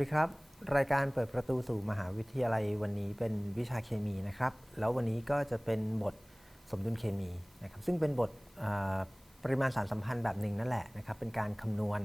ดีครับ รายการเปิดประตูสู่มหาวิทยาลัยวันนี้เป็นวิชาเคมีนะครับ แล้ววันนี้ก็จะเป็นบทสมดุลเคมีนะครับซึ่งเป็นบทปริมาณสารสัมพันธ์แบบหนึ่งนั่นแหละนะครับเป็นการคำนวณ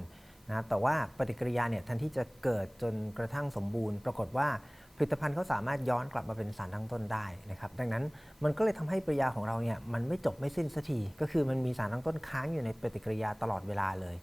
นะครับแต่ว่าปฏิกิริยาเนี่ยทันที่จะเกิดจนกระทั่งสมบูรณ์ ปรากฏว่าผลิตภัณฑ์เขาสามารถย้อนกลับมาเป็นสารตั้งต้นได้นะครับดังนั้นมันก็เลยทำให้ปฏิกิริยาของเราเนี่ยมันไม่จบไม่สิ้นสักทีก็คือมันมีสารตั้งต้นค้างอยู่ในปฏิกิริยาตลอดเวลาเลย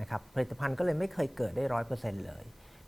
นะครับผลิตภัณฑ์ก็เลยไม่เคยเกิดได้ร้อยเปอร์เซ็นต์เลย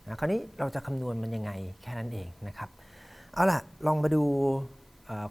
นะคราวนี้เราจะคำนวณมันยังไงแค่นั้นเองนะครับ เอาล่ะ ลองมาดู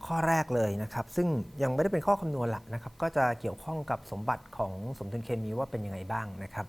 ข้อแรกเลยนะครับ ซึ่งยังไม่ได้เป็นข้อคำนวณหลักนะครับ ก็จะเกี่ยวข้องกับสมบัติของสมดุลเคมีว่าเป็นยังไงบ้างนะครับ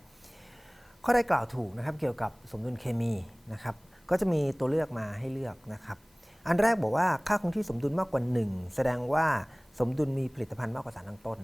ข้อได้กล่าวถูกนะครับเกี่ยวกับสมดุลเคมีนะครับ ก็จะมีตัวเลือกมาให้เลือกนะครับ อันแรกบอกว่าค่าคงที่สมดุลมากกว่า 1 แสดงว่าสมดุลมีผลิตภัณฑ์มากกว่าสารตั้งต้น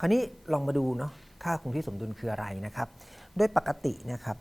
คราวนี้ลองมาดูเนาะค่าคงที่สมดุลคืออะไรนะครับ โดยปกตินะครับ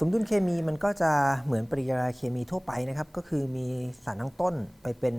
สมดุลเคมีมันก็จะเหมือนปฏิกิริยาเคมีทั่วไปนะครับ ก็คือมีสารตั้งต้นไปเป็น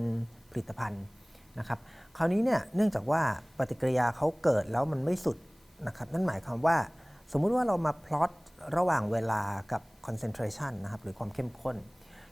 ผลิตภัณฑ์นะครับคราวนี้เนี่ยเนื่องจากว่าปฏิกิริยาเขาเกิดแล้วมันไม่สุดนะครับนั่นหมายความว่า สมมุติว่าเรามาพลอตระหว่างเวลากับ concentration นะครับหรือความเข้มข้น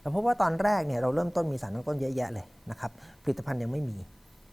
เราพบว่าตอนแรกเนี่ยเราเริ่มต้นมีสารตั้งต้นเยอะแยะเลยนะครับผลิตภัณฑ์ยังไม่มี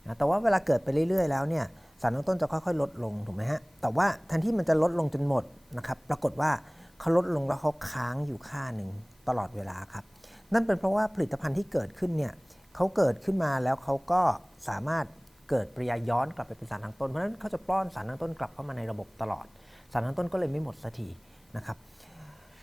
นะแต่ว่าเวลาเกิดไปเรื่อยๆ แล้วเนี่ยสารตั้งต้นจะค่อยๆ ลดลงถูกไหมฮะแต่ว่าแทนที่มันจะลดลงจนหมดนะครับปรากฏว่า เขาลดลงแล้วเขาค้างอยู่ค่าหนึ่งตลอดเวลาครับ นั่นเป็นเพราะว่าผลิตภัณฑ์ที่เกิดขึ้นเนี่ยเขาเกิดขึ้นมาแล้วเขาก็สามารถเกิดปริยาย้อนกลับไปเป็นสารทั้งต้น เพราะฉะนั้นเขาจะป้อนสารทั้งต้นกลับเข้ามาในระบบตลอด สารทั้งต้นก็เลยไม่หมดสักทีนะครับ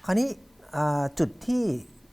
คราวนี้จุดที่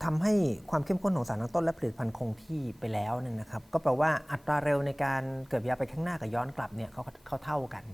ทำให้ความเข้มข้นของสารตั้งต้นและผลิตภัณฑ์คงที่ไปแล้วเนี่ยนะครับ ก็แปลว่าอัตราเร็วในการเกิดปฏิกิริยาไปข้างหน้ากับย้อนกลับเนี่ยเขาเขาเท่ากัน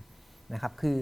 นะครับ คือ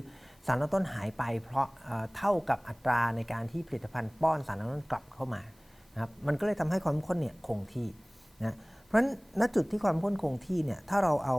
สารตั้งต้นหายไปเพราะเท่ากับอัตราในการที่ผลิตภัณฑ์ป้อนสารตั้งต้นกลับเข้ามานะครับมันก็เลยทำให้ความเข้มข้นเนี่ยคงที่นะเพราะฉะนั้นณจุดที่ความเข้มข้นคงที่เนี่ยถ้าเราเอา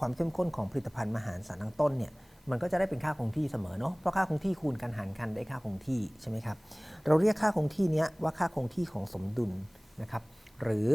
ความเข้มข้นของผลิตภัณฑ์มาหารสารตั้งต้นเนี่ยมันก็จะได้เป็นค่าคงที่เสมอเนาะเพราะค่าคงที่คูณกันหารกันได้ค่าคงที่ใช่ไหมครับเราเรียกค่าคงที่เนี้ยว่าค่าคงที่ของสมดุลนะครับหรือ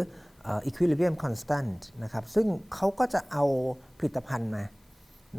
อ่อ equilibrium constant นะครับซึ่งเขาก็จะเอาผลิตภัณฑ์มา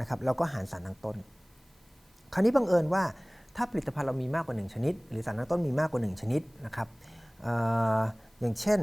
นะครับแล้วก็หารสารตั้งต้น คราวนี้บังเอิญว่าถ้าผลิตภัณฑ์เรามีมากกว่า 1 ชนิด หรือสารตั้งต้นมีมากกว่า 1 ชนิดนะครับออย่างเช่น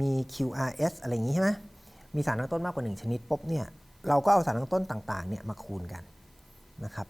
มี QRS อะไรอย่างนี้ใช่ไหมมีสารตั้งต้นมากกว่า 1 ชนิดปุ๊บเนี่ยเราก็เอาสารตั้งต้นต่างๆเนี่ยมาคูณกันนะครับ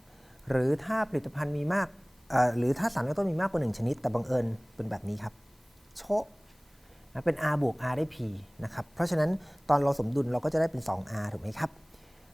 หรือถ้าผลิตภัณฑ์มีมากหรือถ้าสารตั้งต้นมีมากกว่า 1 ชนิด แต่บังเอิญเป็นแบบนี้ครับโชนะเป็น r บวก r ได้ p นะครับ เพราะฉะนั้นตอนเราสมดุลเราก็จะได้เป็น 2r ถูกไหมครับ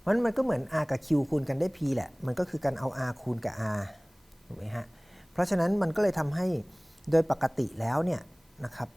เพราะฉะนั้นมันก็เหมือน r กับ q คูณกันได้ p แหละ มันก็คือการเอา r คูณกับ r ถูกไหมฮะ เพราะฉะนั้นมันก็เลยทำให้โดยปกติแล้วเนี่ยนะครับ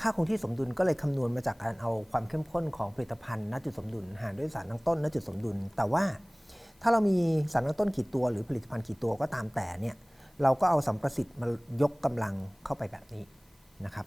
ค่าคงที่สมดุลก็เลยคำนวณมาจากการเอาความเข้มข้นของผลิตภัณฑ์ณจุดสมดุล หารด้วยสารตั้งต้นณจุดสมดุล แต่ว่าถ้าเรามีสารตั้งต้นกี่ตัวหรือผลิตภัณฑ์กี่ตัวก็ตามแต่เนี่ยเราก็เอาสัมประสิทธิ์มายกกำลังเข้าไปแบบนี้นะครับ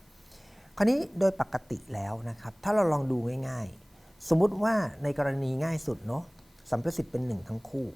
คราวนี้โดยปกติแล้วนะครับ ถ้าเราลองดูง่ายๆ สมมุติว่าในกรณีง่ายสุดเนาะสัมประสิทธิ์เป็น 1 ทั้งคู่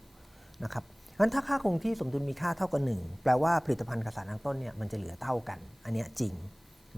นะครับงั้นถ้าค่าคงที่สมดุลมีค่าเท่ากับ 1 แปลว่าผลิตภัณฑ์กับสารตั้งต้นเนี่ยมันจะเหลือเท่ากัน อันเนี้ยจริง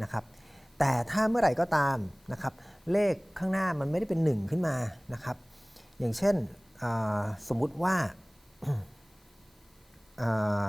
นะครับแต่ถ้าเมื่อไหร่ก็ตามนะครับเลขข้างหน้ามันไม่ได้เป็น 1 ขึ้นมานะครับอย่างเช่นสมมุติว่าอ่า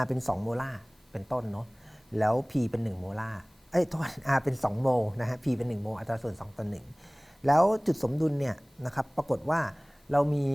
R เป็น 2 โมลาร์เป็นต้นเนาะแล้ว P เป็น 1 โมลาร์เอ้ยโทษ R เป็น 2 โมลนะฮะ P เป็น 1 โมลอัตราส่วน 2 ต่อ 1 แล้วจุดสมดุลเนี่ยนะครับปรากฏว่าเรามี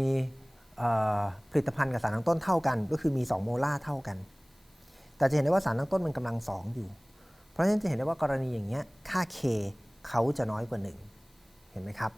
ผลิตภัณฑ์กับสารตั้งต้นเท่ากัน ก็คือมี 2 โมลาร์เท่ากัน แต่จะเห็นได้ว่าสารตั้งต้นมันกำลัง 2 อยู่ เพราะฉะนั้นจะเห็นได้ว่ากรณีอย่างเงี้ยค่า K เขาจะน้อยกว่า 1 เห็นไหมครับ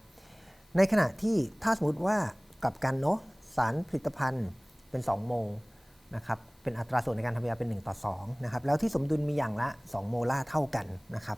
ในขณะที่ถ้าสมมติว่ากลับกันเนาะสารผลิตภัณฑ์เป็น 2 โมลนะครับเป็นอัตราส่วนในการทำยาเป็น 1 ต่อ2นะครับแล้วที่สมดุลมีอย่างละ 2 โมลาร์เท่ากันนะครับ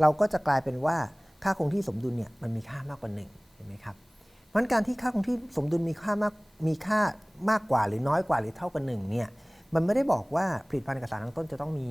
เราก็จะกลายเป็นว่า ค่าคงที่สมดุลเนี่ยมันมีค่ามากกว่า1เห็นไหมครับเพราะฉะนั้นการที่ค่าคงที่สมดุลมีค่ามากมีค่ามากกว่าหรือน้อยกว่าหรือเท่ากับ1เนี่ยมันไม่ได้บอกว่าผลิตภัณฑ์กับสารตั้งต้นจะต้องมี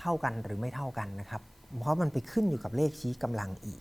เท่ากันหรือไม่เท่ากันนะครับ เพราะมันไปขึ้นอยู่กับเลขชี้กำลังอีก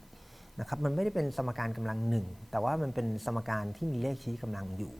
นะครับมันไม่ได้เป็นสมการกำลังหนึ่งแต่ว่ามันเป็นสมการที่มีเลขชี้กำลังอยู่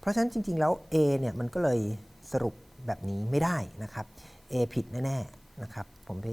เพราะฉะนั้นจริง ๆ แล้ว A เนี่ยมันก็เลยสรุปแบบนี้ไม่ได้นะครับ A ผิดแน่ๆนะครับผมไป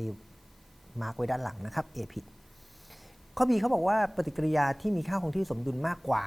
มาร์กไว้ด้านหลังนะครับ A ผิด ข้อ B เขาบอกว่าปฏิกิริยาที่มีค่าคงที่สมดุลมากกว่า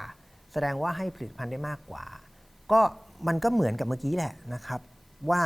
แสดงว่าให้ผลิตภัณฑ์ได้มากกว่า ก็มันก็เหมือนกับเมื่อกี้แหละนะครับ ว่า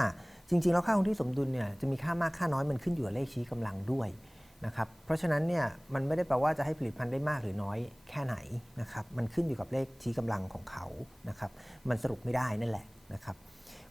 จริงๆแล้วค่าคงที่สมดุลเนี่ยจะมีค่ามากค่าน้อยมันขึ้นอยู่กับเลขชี้กำลังด้วยนะครับเพราะฉะนั้นเนี่ยมันไม่ได้แปลว่าจะให้ผลิตภัณฑ์ได้มากหรือน้อยแค่ไหนนะครับมันขึ้นอยู่กับเลขชี้กำลังของเขานะครับมันสรุปไม่ได้นั่นแหละนะครับ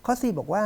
ข้อ4บอกว่า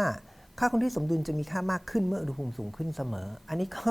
ค่าคงที่สมดุลจะมีค่ามากขึ้นเมื่ออุณหภูมิสูงขึ้นเสมอ อันนี้ก็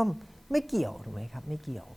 ไม่เกี่ยวถูกไหมครับไม่เกี่ยว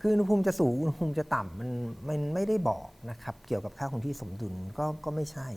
คืออุณหภูมิจะสูงอุณหภูมิจะต่ำมันมันไม่ได้บอกนะครับ เกี่ยวกับค่าคงที่สมดุลก็ก็ไม่ใช่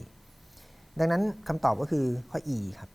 ดังนั้นคำตอบก็คือข้อ E ครับ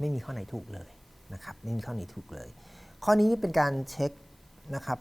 ไม่มีข้อไหนถูกเลยนะครับไม่มีข้อไหนถูกเลย ข้อนี้เป็นการเช็คนะครับ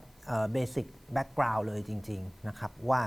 เบสิกแบ็กกราวด์เลยจริงๆนะครับว่า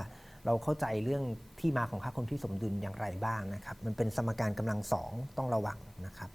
เราเข้าใจเรื่องที่มาของค่าคงที่สมดุลอย่างไรบ้างนะครับ มันเป็นสมการกำลังสองต้องระวังนะครับ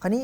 คราวนี้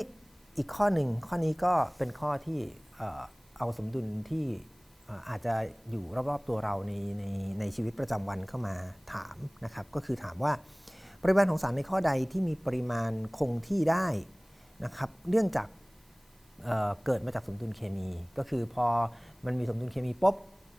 อีกข้อหนึ่งข้อนี้ก็เป็นข้อที่เอาสมดุลที่ อาจจะอยู่รอบๆตัวเราในในในชีวิตประจำวันเข้ามาถามนะครับก็คือถามว่าปริมาณของสารในข้อใดที่มีปริมาณคงที่ได้นะครับเนื่องจากเเกิดมาจากสมดุลเคมี ก็คือพอมันมีสมดุลเคมีปุ๊บ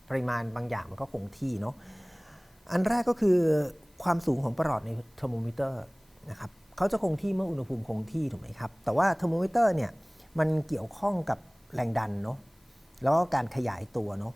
ปริมาณบางอย่างมันก็คงที่เนาะอันแรกก็คือความสูงของประหลอดในเทอร์โมมิเตอร์นะครับเขาจะคงที่เมื่ออุณหภูมิคงที่ถูกไหมครับแต่ว่าเทอร์โมมิเตอร์เนี่ยมันเกี่ยวข้องกับแรงดันเนาะ แล้วก็การขยายตัวเนาะ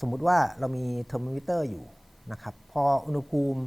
สมมุติว่าเรามีเทอร์โมมิเตอร์อยู่นะครับพออุณหภูมิ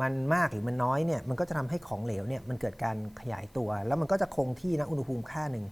มันมากหรือมันน้อยเนี่ยมันก็จะทำให้ของเหลวเนี่ยมันเกิดการขยายตัว แล้วมันก็จะคงที่นะอุณหภูมิค่าหนึ่ง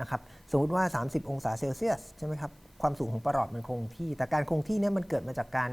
นะครับสมมุติว่า 30 องศาเซลเซียสใช่ไหมครับความสูงของประหลอดมันคงที่ แต่การคงที่เนี่ยมันเกิดมาจากการ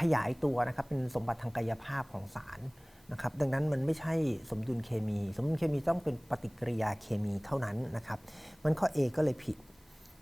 ขยายตัวนะครับเป็นสมบัติทางกายภาพของสารนะครับดังนั้นมันไม่ใช่สมดุลเคมี สมดุลเคมีต้องเป็นปฏิกิริยาเคมีเท่านั้นนะครับมันข้อ A ก็เลยผิด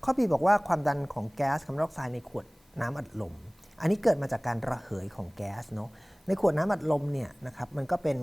ข้อ B บอกว่าความดันของแก๊สคาร์บอนไดออกไซด์ในขวดน้ำอัดลม อันนี้เกิดมาจากการระเหยของแก๊สเนาะในขวดน้ำอัดลมเนี่ยนะครับมันก็เป็น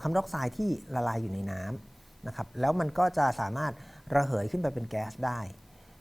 คาร์บอนไดออกไซด์ที่ละลายอยู่ในน้ำนะครับแล้วมันก็จะสามารถระเหยขึ้นไปเป็นแก๊สได้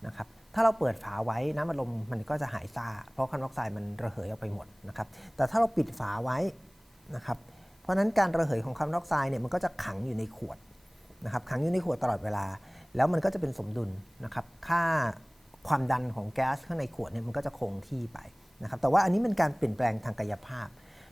นะครับถ้าเราเปิดฝาไว้น้ำอัดลมมันก็จะหายซ่า เพราะคาร์บอนไดออกไซด์มันระเหยออกไปหมดนะครับแต่ถ้าเราปิดฝาไว้นะครับเพราะฉะนั้นการระเหยของคาร์บอนไดออกไซด์เนี่ยมันก็จะขังอยู่ในขวดนะครับขังอยู่ในขวดตลอดเวลา แล้วมันก็จะเป็นสมดุลนะครับค่าความดันของแก๊สข้างในขวดเนี่ยมันก็จะคงที่ไปนะครับแต่ว่าอันนี้เป็นการเปลี่ยนแปลงทางกายภาพ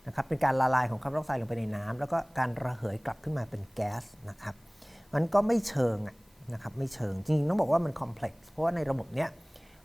นะครับเป็นการละลายของคาร์บอนไดออกไซด์ลงไปในน้ำแล้วก็การระเหยกลับขึ้นมาเป็นแก๊สนะครับมันก็ไม่เชิงนะครับไม่เชิงจริงๆต้องบอกว่ามันคอมเพล็กซ์เพราะว่าในระบบเนี้ย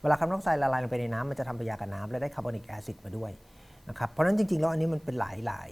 เวลาคาร์บอนไดออกไซด์ละลายลงไปในน้ำมันจะทำปฏิกิริยากับน้ำและได้คาร์บอนิกแอซิดมาด้วยนะครับเพราะนั้นจริงๆแล้วอันนี้มันเป็นหลาย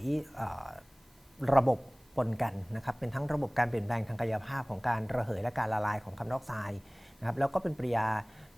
ๆระบบ ปนกันนะครับเป็นทั้งระบบการเปลี่ยนแปลงทางกายภาพของการระเหยและการละลายของคาร์บอนไดออกไซด์นะครับแล้วก็เป็นปฏิกิริยา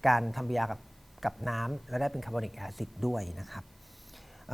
การทำปฏิกิริยากับกับน้ำและได้เป็นคาร์บอนิกแอซิดด้วยนะครับเ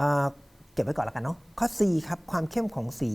เก็บไว้ก่อนแล้วกันเนาะข้อ C ครับความเข้มของสี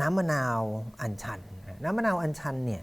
น้ำมะนาวอัญชัน น้ำมะนาวอัญชันเนี่ย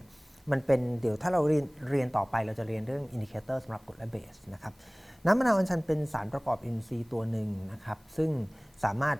มันเป็นเดี๋ยวถ้าเราเรียนเรียนต่อไปเราจะเรียนเรื่องอินดิเคเตอร์สำหรับกรดและเบสนะครับน้ำมะนาวอัญชันเป็นสารประกอบอินทรีย์ตัวหนึ่งนะครับซึ่งสามารถ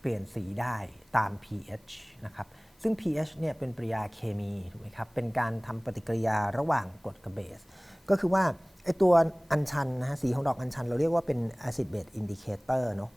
เปลี่ยนสีได้ ตาม pH นะครับซึ่ง pH เนี่ยเป็นปริยาเคมีถูกไหมครับเป็นการทำปฏิกิริยาระหว่างกรดกับเบส ก็คือว่าไอตัวอัญชันนะฮะสีของดอกอัญชัน เราเรียกว่าเป็น acid base indicator เนาะ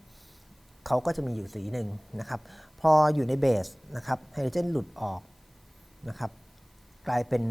เขาก็จะมีอยู่สีหนึ่งนะครับพออยู่ในเบสนะครับไฮโดรเจนหลุดออกนะครับกลายเป็น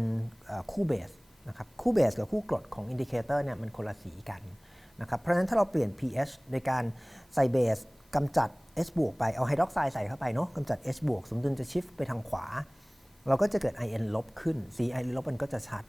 คู่เบสนะครับคู่เบสกับคู่กรดของอินดิเคเตอร์เนี่ยมันคนละสีกันนะครับเพราะฉะนั้นถ้าเราเปลี่ยน pH โดยการใส่เบส กำจัด H บวกไปเอาไฮดรอกไซด์ใส่เข้าไปเนาะกำจัด H บวกสมดุลจะชิฟไปทางขวา เราก็จะเกิด I N ลบขึ้นสี I N ลบมันก็จะชัด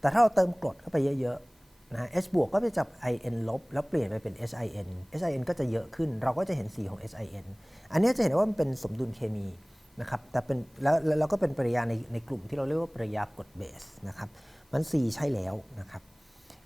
แต่ถ้าเราเติมกรดเข้าไปเยอะๆนะ H บวกก็ไปจับ I N ลบแล้วเปลี่ยนไปเป็น HIN HIN ก็จะเยอะขึ้น เราก็จะเห็นสีของ HIN อันนี้จะเห็นว่ามันเป็นสมดุลเคมีนะครับแต่เป็นแล้วแล้วแล้วก็เป็นปริยาในในกลุ่มที่เราเรียกว่าปริยากรดเบสนะครับมัน C ใช่แล้วนะครับ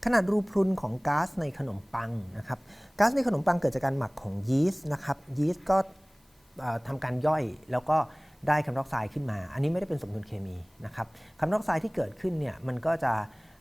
ขนาดรูพรุนของก๊าซในขนมปังนะครับก๊าซในขนมปังเกิดจากการหมักของยีสต์นะครับยีสต์ก็เอ่อทำการย่อยแล้วก็ได้คาร์บอนไดออกไซด์ขึ้นมา อันนี้ไม่ได้เป็นสมดุลเคมีนะครับคาร์บอนไดออกไซด์ที่เกิดขึ้นเนี่ยมันก็จะ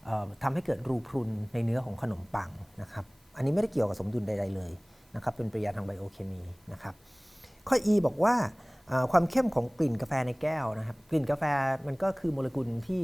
เอ่อทำให้เกิดรูพรุนในเนื้อของขนมปังนะครับอันนี้ไม่ได้เกี่ยวกับสมดุลใดๆเลยนะครับเป็นปริยาทางไบโอเคมีนะครับข้อ E บอกว่าความเข้มของกลิ่นกาแฟในแก้วนะครับกลิ่นกาแฟมันก็คือโมเลกุลที่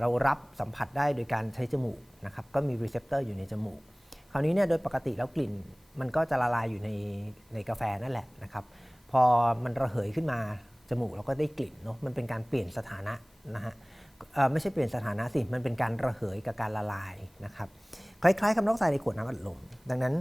เรารับสัมผัสได้โดยการใช้จมูก นะครับก็มีรีเซพเตอร์อยู่ในจมูก คราวนี้เนี่ยโดยปกติแล้วกลิ่นมันก็จะละลายอยู่ในในกาแฟนั่นแหละนะครับพอมันระเหยขึ้นมาจมูกเราก็ได้กลิ่นเนาะมันเป็นการเปลี่ยนสถานะนะฮะไม่ใช่เปลี่ยนสถานะสิ มันเป็นการระเหยกับการละลายนะครับคล้ายๆคาร์บอนไดออกไซด์ในขวดน้ำอัดลม ดังนั้น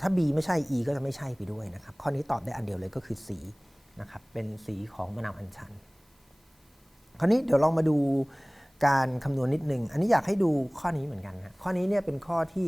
ถ้า B ไม่ใช่ E ก็จะไม่ใช่ไปด้วยนะครับ ข้อนี้ตอบได้อันเดียวเลยก็คือสีนะครับ เป็นสีของมะนาวอัญชัน คราวนี้เดี๋ยวลองมาดู การคำนวณนิดนึง อันนี้อยากให้ดูข้อนี้เหมือนกันนะข้อนี้เนี่ยเป็นข้อที่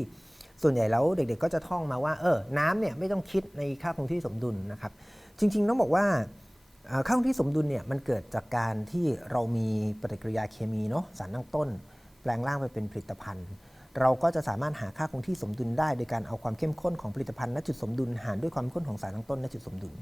ส่วนใหญ่แล้วเด็กๆก็จะท่องมาว่าเออน้ำเนี่ยไม่ต้องคิดในค่าคงที่สมดุลนะครับ จริงๆต้องบอกว่าค่าคงที่สมดุลเนี่ยมันเกิดจากการที่เรามีปฏิกิริยาเคมีเนาะสารตั้งต้น แปลงร่างไปเป็นผลิตภัณฑ์ เราก็จะสามารถหาค่าคงที่สมดุลได้ โดยการเอาความเข้มข้นของผลิตภัณฑ์ณจุดสมดุลหารด้วยความเข้มข้นของสารตั้งต้นณจุดสมดุล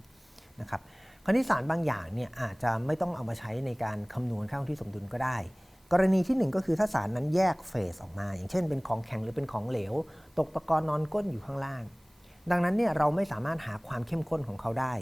นะครับคราวนี้สารบางอย่างเนี่ยอาจจะไม่ต้องเอามาใช้ในการคำนวณค่าคงที่สมดุลก็ได้ กรณีที่หนึ่งก็คือถ้าสารนั้นแยกเฟสออกมา อย่างเช่นเป็นของแข็งหรือเป็นของเหลว ตกตะกอนนอนก้นอยู่ข้างล่าง ดังนั้นเนี่ยเราไม่สามารถหาความเข้มข้นของเขาได้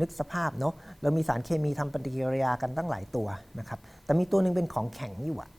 นึกสภาพเนาะเรามีสารเคมีทำปฏิกิริยากันตั้งหลายตัวนะครับแต่มีตัวหนึงเป็นของแข็งอยู่อะ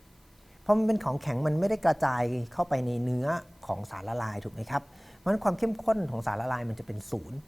เพราะมันเป็นของแข็งมันไม่ได้กระจายเข้าไปในเนื้อของสารละลายถูกไหมครับเพราะฉะนั้นความเข้มข้นของสารละลายมันจะเป็นศูนย์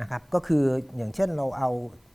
นะครับก็คืออย่างเช่นเราเอา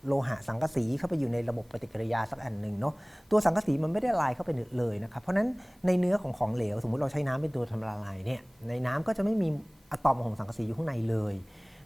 โลหะสังกะสีเข้าไปอยู่ในระบบปฏิกิริยาสักอันหนึ่งเนาะตัวสังกะสีมันไม่ได้ลายเข้าไปเลยนะครับเพราะฉะนั้นในเนื้อของของเหลว สมมุติเราใช้น้ำเป็นตัวทำละลายเนี่ยในน้ำก็จะไม่มีอะตอมของสังกะสีอยู่ข้างในเลย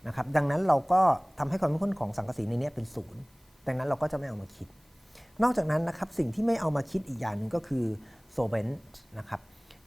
นะครับดังนั้นเราก็ทำให้ความเข้มข้นของสังกะสีในนี้เป็นศูนย์ดังนั้นเราก็จะไม่เอามาคิด นอกจากนั้นนะครับสิ่งที่ไม่เอามาคิดอีกอย่างหนึ่งก็คือโซเ e นต์นะครับ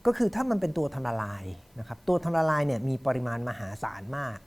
ก็คือถ้ามันเป็นตัวทำละลายนะครับตัวทำละลายเนี่ยมีปริมาณมหาศาลมาก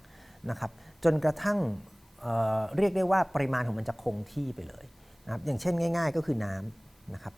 นะครับ จนกระทั่งเเรียกได้ว่าปริมาณของมันจะคงที่ไปเลยนะครับอย่างเช่นง่าย ๆ ก็คือน้ำนะครับ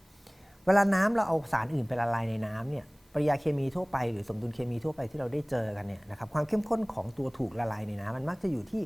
เวลาน้ำเราเอาสารอื่นไปละลายในน้ำเนี่ยปริยาเคมีทั่วไปหรือสมดุลเคมีทั่วไปที่เราได้เจอกันเนี่ยนะครับความเข้มข้นของตัวถูกละลายในน้ำมันมักจะอยู่ที่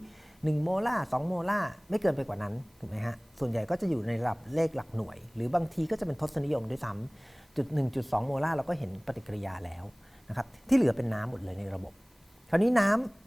1 โมลาร์2โมลาร์ไม่เกินไปกว่านั้นถูกไหมฮะส่วนใหญ่ก็จะอยู่ในระดับเลขหลักหน่วย หรือบางทีก็จะเป็นทศนิยมด้วยซ้ำจุด1.2 โมลาร์เราก็เห็นปฏิกิริยาแล้วนะครับที่เหลือเป็นน้ำหมดเลยในระบบ คราวนี้น้ำ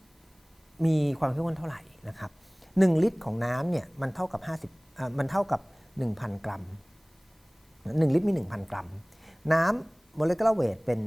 มีความเข้มข้นเท่าไหร่นะครับ1ลิตรของน้ำเนี่ยมันเท่ากับ 50มันเท่ากับ 1,000 กรัม 1 ลิตรมี 1,000 กรัม น้ำโมเลกุลเวทเป็น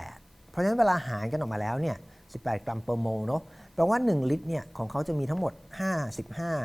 18 เพราะฉะนั้นเวลาหารกันออกมาแล้วเนี่ย18 กรัมเปอร์โมลเนาะแปลว่า 1 ลิตรเนี่ยของเขาจะมีทั้งหมด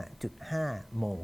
55.5 โมล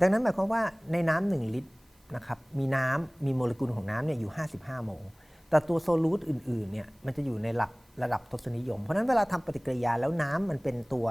ดังนั้นหมายความว่าในน้ำ1ลิตรนะครับมีน้ำมีโมเลกุลของน้ำเนี่ยอยู่ 55 โมล แต่ตัวโซลูตอื่นๆเนี่ยมันจะอยู่ในหลัก ระดับทศนิยม เพราะนั้นเวลาทำปฏิกิริยาแล้วน้ำมันเป็นตัว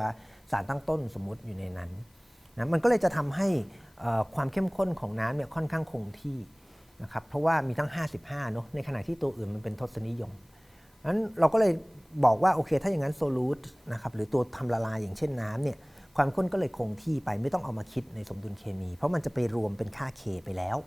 สารตั้งต้นสมมติอยู่ในนั้นนะมันก็เลยจะทำให้ความเข้มข้นของน้ำเนี่ยค่อนข้างคงที่นะครับเพราะว่ามีทั้ง 55เนาะในขณะที่ตัวอื่นมันเป็นทศนิยมนั้นเราก็เลยบอกว่าโอเค ถ้าอย่างนั้นโซลูตนะครับหรือตัวทำละลายอย่างเช่นน้ำเนี่ยความข้นก็เลยคงที่ไปไม่ต้องเอามาคิดในสมดุลเคมี เพราะมันจะไปรวมเป็นค่า K ไปแล้ว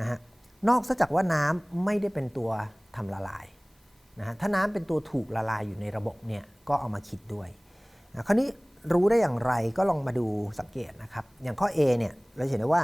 นะฮะนอกจากว่าน้ำไม่ได้เป็นตัวทำละลาย นะฮะถ้าน้ำเป็นตัวถูกละลายอยู่ในระบบเนี่ยก็เอามาคิดด้วยนะคราวนี้รู้ได้อย่างไรก็ลองมาดูสังเกตนะครับ อย่างข้อ A เนี่ยเราเห็นได้ว่า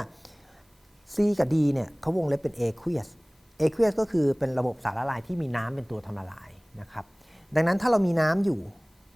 C กับ D เนี่ยเขาวงเล็บเป็น aqueous aqueous ก็คือเป็นระบบสารละลายที่มีน้ำเป็นตัวทำละลายนะครับดังนั้นถ้าเรามีน้ำอยู่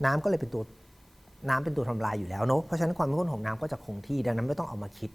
น้ำก็เลยเป็นตัวน้ำเป็นตัวทำลายอยู่แล้วเนาะเพราะฉะนั้นความเข้มข้นของน้ำก็จะคงที่ดังนั้นไม่ต้องเอามาคิด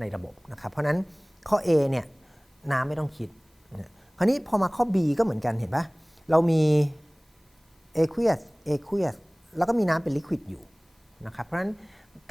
ในระบบนะครับ เพราะฉะนั้นข้อ A เนี่ยน้ำไม่ต้องคิด คราวนี้พอมาข้อ B ก็เหมือนกันเห็นปะ เรามี aqueous aqueous แล้วก็มีน้ำเป็น liquid อยู่นะครับเพราะฉะนั้น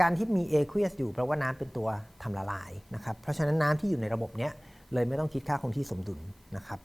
การที่มี aqueous อยู่แปลว่าน้ำเป็นตัวทำละลายนะครับเพราะฉะนั้นน้ำที่อยู่ในระบบเนี้ยเลยไม่ต้องคิดค่าคงที่สมดุลนะครับ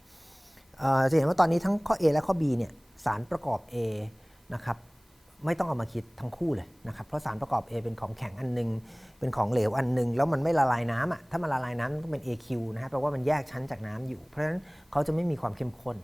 เอ่อจะเห็นว่าตอนนี้ทั้งข้อ A และข้อ B เนี่ยสารประกอบ A นะครับไม่ต้องเอามาคิดทั้งคู่เลยนะครับเพราะสารประกอบ A เป็นของแข็งอันหนึง เป็นของเหลวอันหนึง แล้วมันไม่ละลายน้ำอะถ้ามันละลายน้ำต้องเป็น AQ นะฮะแปลว่ามันแยกชั้นจากน้ำอยู่ เพราะฉะนั้นเขาจะไม่มีความเข้มข้น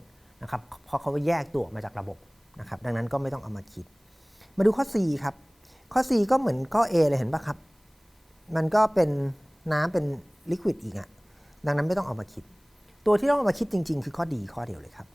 นะครับเพราะเขาแยกตัวออกมาจากระบบนะครับดังนั้นก็ไม่ต้องเอามาคิด มาดูข้อ C ครับ ข้อ C ก็เหมือนข้อ A เลยเห็นปะครับ มันก็เป็นน้ำเป็นลิควิดอีกอะดังนั้นไม่ต้องเอามาคิด ตัวที่ต้องเอามาคิดจริง ๆ คือข้อดีข้อเดียวเลยครับ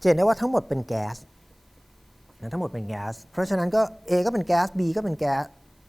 เห็นได้ว่าทั้งหมดเป็นแก๊สนะทั้งหมดเป็นแก๊ส เพราะฉะนั้นก็ A ก็เป็นแก๊ส B ก็เป็นแก๊ส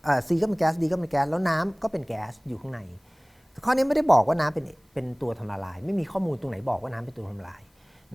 อ่า C ก็เป็นแก๊ส D ก็เป็นแก๊ส แล้วน้ำก็เป็นแก๊สอยู่ข้างใน ข้อนี้ไม่ได้บอกว่าน้ำเป็นเป็นตัวทำละลาย ไม่มีข้อมูลตรงไหนบอกว่าน้ำเป็นตัวทำละลาย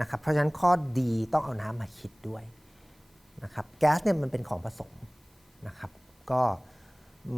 นะครับ เพราะฉะนั้นข้อดีต้องเอาน้ำมาคิดด้วยนะครับ แก๊สเนี่ยมันเป็นของผสมนะครับ ก็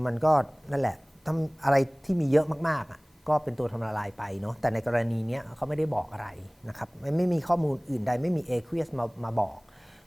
มันก็นั่นแหละทำอะไรที่มีเยอะมากๆอะก็เป็นตัวทำละลายไปเนาะ แต่ในกรณีเนี้ยเขาไม่ได้บอกอะไรนะครับไม่ไม่มีข้อมูลอื่นใดไม่มี aqueous มามาบอก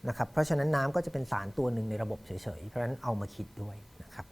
นะครับ เพราะฉะนั้นน้ำก็จะเป็นสารตัวหนึ่งในระบบเฉยๆ เพราะฉะนั้นเอามาคิดด้วยนะครับ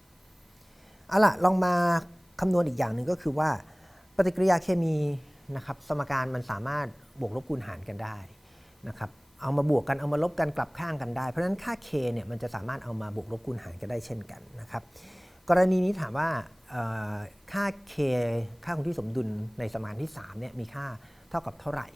เอาล่ะลองมาคำนวณอีกอย่างหนึ่งก็คือว่า ปฏิกิริยาเคมีนะครับสมการมันสามารถ บวกลบคูณหารกันได้นะครับเอามาบวกกันเอามาลบกันกลับข้างกันได้ เพราะฉะนั้นค่า k เนี่ยมันจะสามารถเอามาบวกลบคูณหารกันได้เช่นกันนะครับกรณีนี้ถามว่าค่า k ค่าคงที่สมดุลในสมการที่3เนี่ยมีค่าเท่ากับเท่าไหร่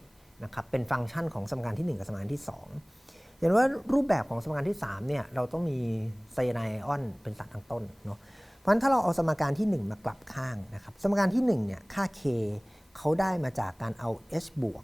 นะครับเป็นฟังก์ชันของสมการที่ 1 กับสมการที่2อย่างว่ารูปแบบของสมการที่3เนี่ยเราต้องมีไซยาไนอออนเป็นสารตั้งต้นเนาะเพราะฉะนั้นถ้าเราเอาสมการที่ 1 มากลับข้างนะครับสมการที่1เนี่ยค่า k เขาได้มาจากการเอา h บวก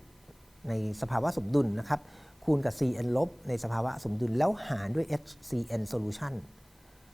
ในสภาวะสมดุลนะครับ คูณกับ cn ลบในสภาวะสมดุล แล้วหารด้วย hcn solution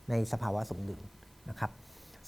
ในสภาวะสมดุลนะครับ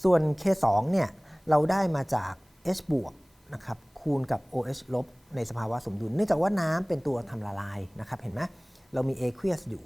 ส่วน K2 เนี่ยเราได้มาจาก H บวกนะครับคูณกับ OH ลบในสภาวะสมดุล เนื่องจากว่าน้ำเป็นตัวทำละลายนะครับเห็นไหมเรามี aqueous อยู่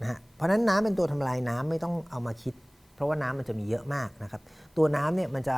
นะฮะเพราะนั้นน้ำเป็นตัวทำลายน้ำไม่ต้องเอามาคิด เพราะว่าน้ำมันจะมีเยอะมากนะครับ ตัวน้ำเนี่ยมันจะ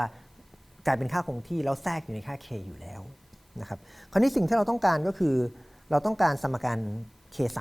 กลายเป็นค่าคงที่แล้วแทรกอยู่ในค่า K อยู่แล้ว นะครับคราวนี้สิ่งที่เราต้องการก็คือ เราต้องการสมการ K3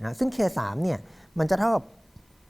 นะซึ่ง K3 เนี่ยมันจะเท่ากับ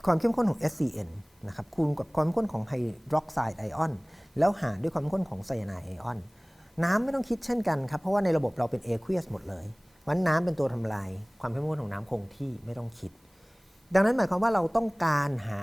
ความเข้มข้นของ SCN นะครับคูณกับความเข้มข้นของไฮดรอกไซด์ไอออนแล้วหารด้วยความเข้มข้นของไซยาไนด์ไอออน น้ำไม่ต้องคิดเช่นกันครับ เพราะว่าในระบบเราเป็นเอค u สหมดเลยวันน้ำเป็นตัวทำลายความเข้มข้นของน้ำคงที่ไม่ต้องคิด ดังนั้นหมายความว่าเราต้องการหา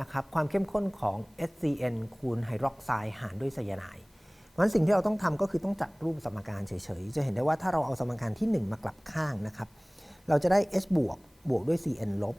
นะครับความเข้มข้นของ SCN คูณไฮดรอกไซด์หารด้วยไซยาไนด์ ราะฉะนั้นสิ่งที่เราต้องทำก็คือต้องจัดรูปสมการเฉยๆ จะเห็นได้ว่าถ้าเราเอาสมการที่ 1 มากลับข้างนะครับ เราจะได้ H บวกบวกด้วย Cn ลบ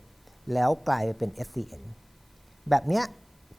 แล้วกลายไปเป็น SCN แบบเนี้ย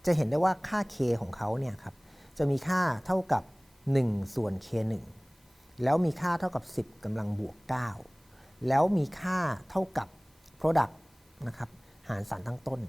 จะเห็นได้ว่าค่า K ของเขาเนี่ยครับจะมีค่าเท่ากับ 1 ส่วน K1 แล้วมีค่าเท่ากับ 10กำลังบวก 9 แล้วมีค่าเท่ากับ Product นะครับหารสารตั้งต้น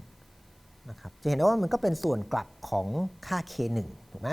นะครับจะเห็นได้ว่ามันก็เป็นส่วนกลับของค่า K1 ถูกไหม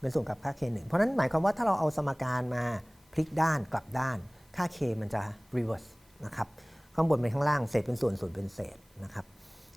เป็นส่วนกับค่า K1 เพราะนั้นหมายความว่าถ้าเราเอาสมการมาพลิกด้านกลับด้าน ค่า K มันจะ reverse นะครับข้างบนเป็นข้างล่างเศษเป็นส่วนส่วนเป็นเศษนะครับ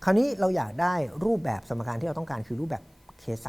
คราวนี้เราอยากได้รูปแบบสมการที่เราต้องการคือรูปแบบ K3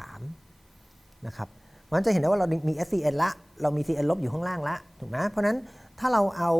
นะครับมันจะเห็นได้ว่าเรามี SCN ละ เรามี CN ลบอยู่ข้างล่างละถูกไหมเพราะนั้นถ้าเราเอา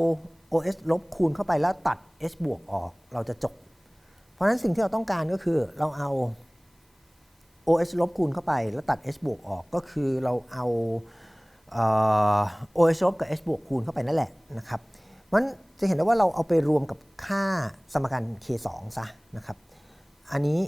OH ลบคูณเข้าไปแล้วตัด H บวกออกเราจะจบ เพราะนั้นสิ่งที่เราต้องการก็คือเราเอา OH ลบคูณเข้าไปแล้วตัด H บวกออกก็คือเราเอาเอ่อ OH ลบกับ H บวกคูณเข้าไปนั่นแหละนะครับมันจะเห็นได้ว่าเราเอาไปรวมกับค่าสมการ K2 ซะนะครับ อันนี้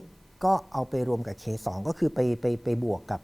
ก็เอาไปรวมกับ K2 ก็คือไปไปไปบวกกับ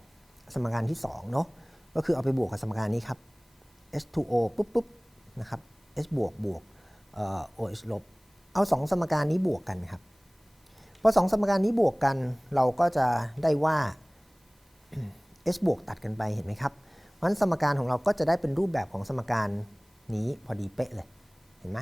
สมการที่2เนาะ ก็คือเอาไปบวกกับสมการนี้ครับ H2O ปุ๊บปุ๊บนะครับ H บวกบวกเอ่อ OH ลบ เอา 2 สมการนี้บวกกันครับ พอสองสมการนี้บวกกันเราก็จะได้ว่า h บวกตัดกันไปเห็นไหมครับเพราะฉะนั้นสมการของเราก็จะได้เป็นรูปแบบของสมการนี้พอดีเป๊ะเลยเห็นไหม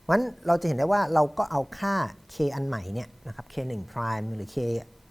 เพราะฉะนั้นเราจะเห็นได้ว่าเราก็เอาค่า k อันใหม่เนี่ยนะครับ k 1 prime หรือ k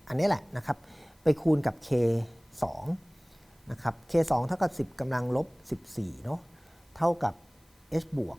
อันนี้แหละนะครับ ไปคูณกับ k 2นะครับ k 2เท่ากับ 10กำลังลบ 14เนาะเท่ากับ h บวก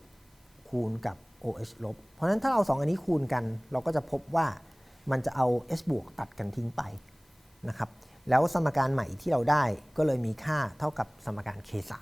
คูณกับ OH ลบ เพราะฉะนั้นถ้าเราสองอันนี้คูณกัน เราก็จะพบว่า มันจะเอา H บวกตัดกันทิ้งไปนะครับแล้วสมการใหม่ที่เราได้ก็เลยมีค่าเท่ากับสมการ K3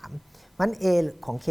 มัน A ของ K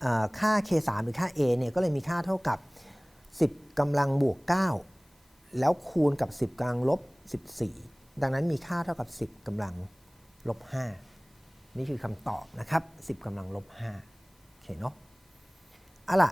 เอ่อค่า K3 หรือค่า A เนี่ยก็เลยมีค่าเท่ากับ 10กำลังบวก 9 แล้วคูณกับ 10กำลังลบ 14 ดังนั้นมีค่าเท่ากับ 10กำลังลบ 5 นี่คือคำตอบนะครับ 10กำลังลบ5โอเคเนาะเอาล่ะ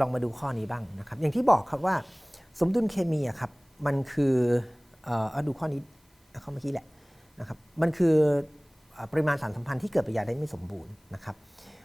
ลองมาดูข้อนี้บ้างนะครับ อย่างที่บอกครับว่าสมดุลเคมีอะครับมันคือเออเอาดูข้อนี้ข้อเมื่อกี้แหละนะครับมันคือเอ่อปริมาณสารสัมพันธ์ที่เกิดปฏิกิริยาได้ไม่สมบูรณ์นะครับ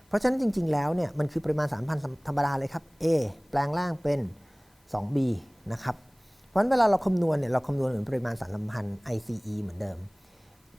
เพราะฉะนั้นจริง ๆ แล้วเนี่ยมันคือปริมาณสารสัมพันธ์ธรรมดาเลยครับ A แปลงร่างเป็น 2B นะครับเพราะฉะนั้นเวลาเราคำนวณเนี่ยเราคำนวณเหมือนปริมาณสารสัมพันธ์ ICE เหมือนเดิม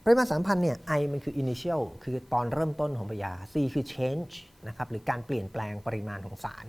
ปริมาณสารสัมพันธ์เนี่ย I มันคือ initial คือตอนเริ่มต้นของปฏิกิริยา C คือ change นะครับหรือการเปลี่ยนแปลงปริมาณของสาร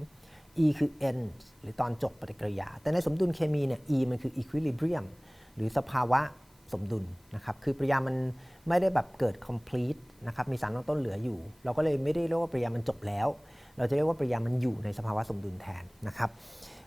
E คือ end หรือตอนจบปฏิกิริยา แต่ในสมดุลเคมีเนี่ย E มันคือ equilibrium หรือสภาวะสมดุลนะครับคือปริยามันไม่ได้แบบเกิด complete นะครับมีสารตั้งต้นเหลืออยู่ เราก็เลยไม่ได้เรียกว่าปริยามันจบแล้ว เราจะเรียกว่าปริยามันอยู่ในสภาวะสมดุลแทนนะครับ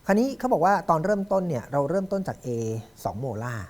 คราวนี้เขาบอกว่าตอนเริ่มต้นเนี่ยเราเริ่มต้นจาก A 2 โมลาร์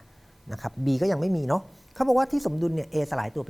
นะครับ B ก็ยังไม่มีเนาะเขาบอกว่าที่สมดุลเนี่ย A สลายตัวไป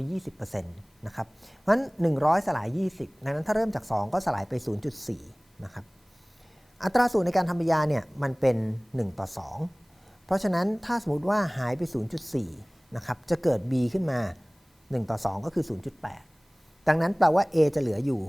20%นะครับเพราะฉะนั้น 100 สลาย 20 ดังนั้นถ้าเริ่มจาก 2 ก็สลายไป 0.4 นะครับ อัตราส่วนในการทำปฏิกิริยาเนี่ยมันเป็น 1 ต่อ 2 เพราะฉะนั้นถ้าสมมติว่าหายไป 0.4 นะครับจะเกิด B ขึ้นมา 1 ต่อ 2 ก็คือ 0.8 ดังนั้นแปลว่า A จะเหลืออยู่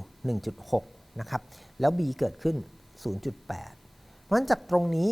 1.6 นะครับ แล้ว B เกิดขึ้น 0.8 เพราะฉะนั้นจากตรงนี้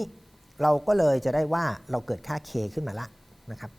เราก็เลยจะได้ว่าเราเกิดค่า k ขึ้นมาละนะครับ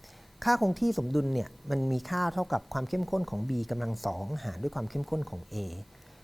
ค่าคงที่สมดุลเนี่ยมันมีค่าเท่ากับความเข้มข้นของ b กำลังสองหารด้วยความเข้มข้นของ a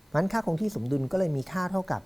เพราะฉะนั้นค่าคงที่สมดุลก็เลยมีค่าเท่ากับ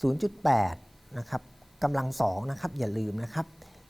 0.8 นะครับกำลังสองนะครับ อย่าลืมนะครับ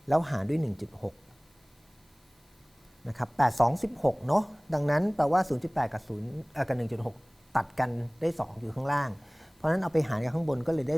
แล้วหารด้วย 1.6 นะครับ 8 2 16 เนาะดังนั้นแปลว่า 0.8 กับ0กับ 1.6 ตัดกันได้ 2 อยู่ข้างล่าง เพราะนั้นเอาไปหารกับข้างบนก็เลยได้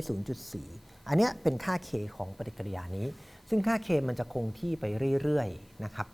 0.4 อันนี้เป็นค่า k ของปฏิกิริยานี้ ซึ่งค่า k มันจะคงที่ไปเรื่อยๆ นะครับ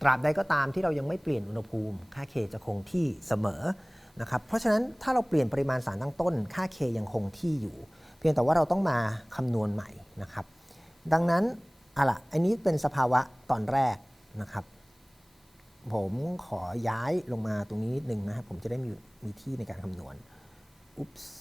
ตราบใดก็ตามที่เรายังไม่เปลี่ยนอุณหภูมิ ค่า k จะคงที่เสมอนะครับ เพราะฉะนั้นถ้าเราเปลี่ยนปริมาณสารตั้งต้น ค่า k ยังคงที่อยู่ พียงแต่ว่าเราต้องมาคำนวณใหม่นะครับ ดังนั้นอะล่ะอันนี้เป็นสภาวะตอนแรกนะครับ ผมขอย้ายลงมาตรงนี้นิดนึงนะครับผมจะได้มีมีที่ในการคำนวณอุ๊ปส์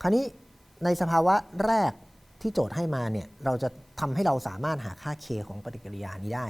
คราวนี้ในสภาวะแรกที่โจทย์ให้มาเนี่ยเราจะทำให้เราสามารถหาค่า k ของปฏิกิริยานี้ได้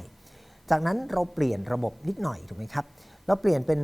จากนั้นเราเปลี่ยนระบบนิดหน่อยถูกไหมครับ เราเปลี่ยนเป็น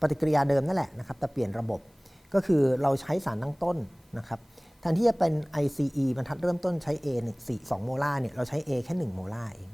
ปฏิกิริยาเดิมนั่นแหละนะครับแต่เปลี่ยนระบบก็คือเราใช้สารตั้งต้นนะครับ แทนที่จะเป็น ICE บรรทัดเริ่มต้นใช้ A 1 4 2โมลาร์เนี่ยเราใช้ A แค่ 1 โมลาร์เอง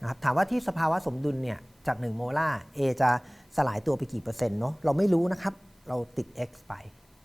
นะครับถามว่าที่สภาวะสมดุลเนี่ยจาก 1 โมลาร์ A จะสลายตัวไปกี่เปอร์เซ็นต์เนาะเราไม่รู้นะครับ เราติด X ไป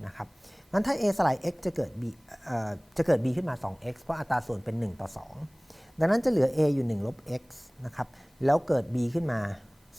นะครับมันถ้า A สลาย X จะเกิด B เอ่อจะเกิด B ขึ้นมา 2x เพราะอัตราส่วนเป็น 1 ต่อ 2 ดังนั้นจะเหลือ A อยู่ 1 ลบ x นะครับแล้วเกิด B ขึ้นมา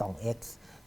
2x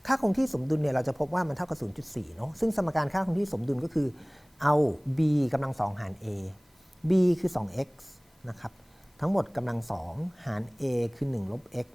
ค่าคงที่สมดุลเนี่ยเราจะพบว่ามันเท่ากับ 0.4 เนาะซึ่งสมการค่าคงที่สมดุลก็คือ เอา b กำลัง2หาร a b คือ 2x นะครับ ทั้งหมดกำลัง2หาร a คือ 1 ลบ x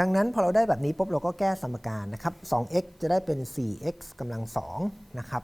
ดังนั้นพอเราได้แบบนี้ปุ๊บเราก็แก้สมการนะครับ 2x จะได้เป็น 4x กำลัง2นะครับ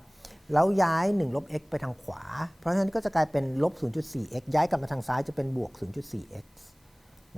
แล้วย้าย 1 ลบ x ไปทางขวา เพราะฉะนั้นก็จะกลายเป็นลบ 0.4x ย้ายกลับมาทางซ้ายจะเป็นบวก 0.4x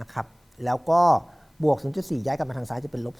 นะครับ แล้วก็บวก 0.4 ย้ายกลับมาทางซ้ายจะเป็นลบ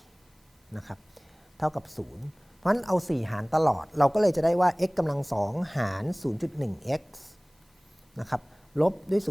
0.4 นะครับ เท่ากับ 0 เพราะฉะนั้นเอา 4 หารตลอด เราก็เลยจะได้ว่า x กำลัง 2 หาร 0.1x นะครับ ลบด้วย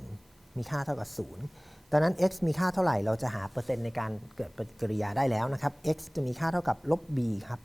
0.1 มีค่าเท่ากับ 0ดังนั้น x มีค่าเท่าไหร่ เราจะหาเปอร์เซ็นต์ในการเกิดปฏิกิริยาได้แล้วนะครับ x จะมีค่าเท่ากับลบ b ครับ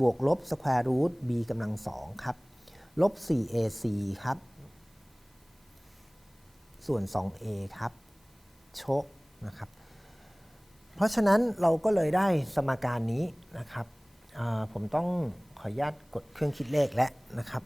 บวกลบ square root b กำลัง 2 ครับ ลบ 4ac ครับ ส่วน 2a ครับโชะนะครับ เพราะฉะนั้นเราก็เลยได้สมการนี้นะครับ ผมต้องขออนุญาตกดเครื่องคิดเลขแล้วนะครับ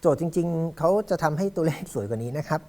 โจทย์จริง ๆ เขาจะทำให้ตัวเลขสวยกว่านี้นะครับ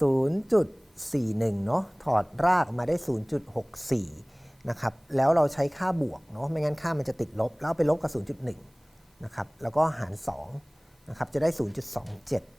0.41 เนาะถอดรากมาได้ 0.64 นะครับ แล้วเราใช้ค่าบวกเนาะ ไม่งั้นค่ามันจะติดลบ แล้วเอาไปลบกับ 0.1 นะครับ แล้วก็หาร 2 นะครับ จะได้ 0.27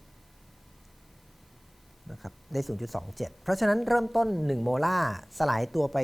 นะครับได้ 0.27 เพราะฉะนั้นเริ่มต้น 1 โมลาร์สลายตัวไป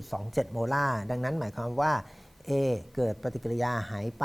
0.27 โมลาร์ดังนั้นหมายความว่า A เกิดปฏิกิริยาหายไป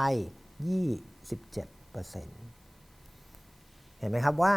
27%เห็นไหมครับว่า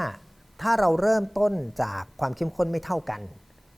ถ้าเราเริ่มต้นจากความเข้มข้นไม่เท่ากัน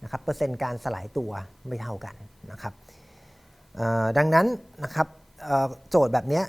นะครับเปอร์เซ็นต์การสลายตัวไม่เท่ากันนะครับดังนั้นนะครับโจทย์แบบนี้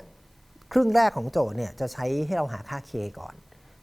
ครึ่งแรกของโจทย์เนี่ยจะใช้ให้เราหาค่า k ก่อน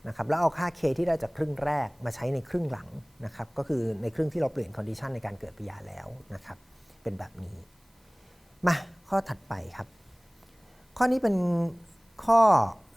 นะครับแล้วเอาค่า k ที่ได้จากครึ่งแรกมาใช้ในครึ่งหลังนะครับก็คือในครึ่งที่เราเปลี่ยนคอนดิชันในการเกิดปฏิกิริยาแล้วนะครับเป็นแบบนี้ มาข้อถัดไปครับ ข้อนี้เป็นข้อ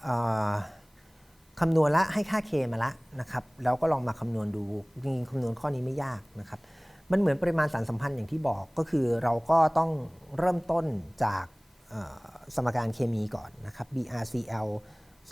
อคำนวณละให้ค่า k มาละนะครับแล้วก็ลองมาคำนวณดูจริงๆคำนวณข้อนี้ไม่ยากนะครับมันเหมือนปริมาณสารสัมพันธ์อย่างที่บอกก็คือเราก็ต้องเริ่มต้นจากสมการเคมีก่อนนะครับ BrCl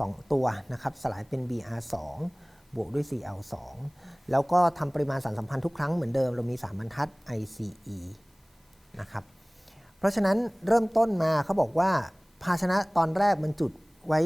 2 ตัวนะครับสลายเป็น Br2 บวกด้วย Cl2 แล้วก็ทำปริมาณสารสัมพันธ์ทุกครั้งเหมือนเดิม เรามี 3 บรรทัด ICE นะครับเพราะฉะนั้นเริ่มต้นมาเขาบอกว่า ภาชนะตอนแรกมันจุดไว้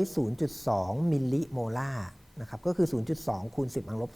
0.2 มิลลิโมลาร์นะครับก็คือ 0.2 คูณ 10กำลังลบ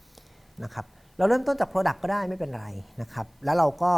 3นะครับเราเริ่มต้นจาก Product ก็ได้ไม่เป็นไรนะครับแล้วเราก็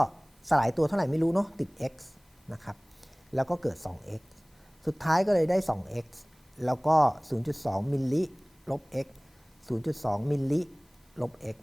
สลายตัวเท่าไหร่ไม่รู้เนาะติด x นะครับแล้วก็เกิด 2x สุดท้ายก็เลยได้ 2x แล้วก็ 0.2 มิลลิลบ x 0.2 มิลลิลบ x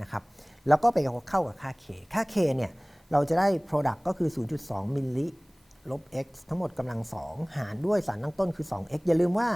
นะครับ แล้วก็ไปเข้ากับค่า k ค่า k เนี่ย เราจะได้ Product ก็คือ 0.2 มิลลิลบ x ทั้งหมดกำลัง 2 หารด้วยสารตั้งต้นคือ 2x อย่าลืมว่า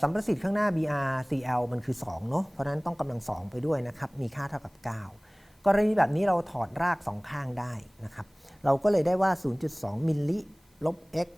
สัมประสิทธิ์ข้างหน้า BrCl มันคือ 2 เนาะ เพราะฉะนั้นต้องกำลัง 2 ไปด้วยนะครับ มีค่าเท่ากับ 9 กรณีแบบนี้เราถอดราก 2 ข้างได้นะครับ เราก็เลยได้ว่า 0.2 มิลลิลบ x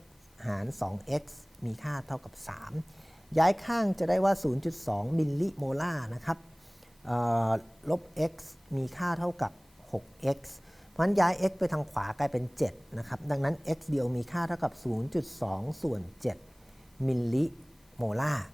หาร 2x มีค่าเท่ากับ 3 ย้ายข้างจะได้ว่า 0.2 มิลลิโมลาร์นะครับลบ x มีค่าเท่ากับ 6x เพราะฉะนั้นย้าย x ไปทางขวากลายเป็น 7 นะครับ ดังนั้น x เดียวมีค่าเท่ากับ 0.2 ส่วน 7 มิลลิโมลาร์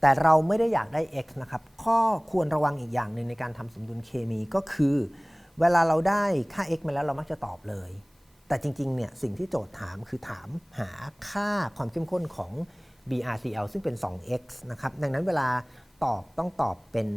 แต่เราไม่ได้อยากได้ x นะครับ ข้อควรระวังอีกอย่างหนึ่งในการทำสมดุลเคมีก็คือ เวลาเราได้ค่า x มาแล้วเรามักจะตอบเลย แต่จริงๆเนี่ยสิ่งที่โจทย์ถามคือถามหาค่าความเข้มข้นของ BRCL ซึ่งเป็น 2x นะครับดังนั้นเวลาตอบต้องตอบเป็น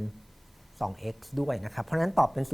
2x ด้วยนะครับเพราะฉะนั้นตอบเป็น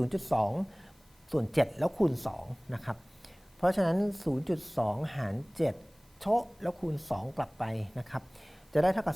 0.2 ส่วน 7 แล้วคูณ2นะครับเพราะฉะนั้น 0.2 หาร 7 โชะแล้วคูณ 2 กลับไปนะครับจะได้เท่ากับ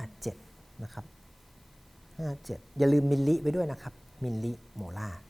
0.057 นะครับ 57 อย่าลืมมิลลิไว้ด้วยนะครับ มิลลิโมลาร์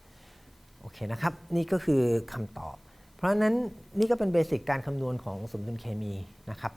โอเคนะครับ นี่ก็คือคำตอบ ราะนั้นนี่ก็เป็นเบสิกการคำนวณของสมดุลเคมีนะครับ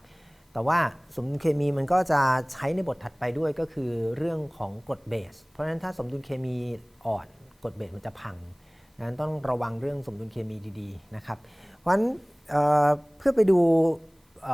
แต่ว่าสมดุลเคมีมันก็จะใช้ในบทถัดไปด้วยก็คือเรื่องของกรดเบส เพราะฉะนั้นถ้าสมดุลเคมีอ่อนกรดเบสมันจะพังดังนั้นต้องระวังเรื่องสมดุลเคมีดีๆนะครับ เพราะฉะนั้นเเพื่อไปดูเ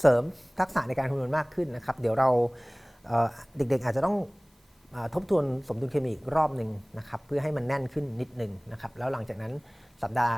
เสริมทักษะในการคำนวณมากขึ้นนะครับ เดี๋ยวเราเเด็กๆอาจจะต้อง ทบทวนสมดุลเคมีอีกรอบหนึ่งนะครับเพื่อให้มันแน่นขึ้นนิดนึงนะครับแล้วหลังจากนั้นสัปดาห์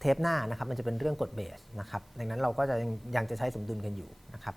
เทปหน้านะครับมันจะเป็นเรื่องกฎเบสนะครับดังนั้นเราก็จะยังยังจะใช้สมดุลกันอยู่นะครับ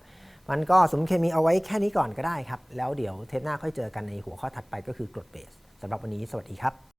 มันก็สมดุลเคมีเอาไว้แค่นี้ก่อนก็ได้ครับ แล้วเดี๋ยวเทปหน้าค่อยเจอกันในหัวข้อถัดไปก็คือกรดเบสสำหรับวันนี้สวัสดีครับ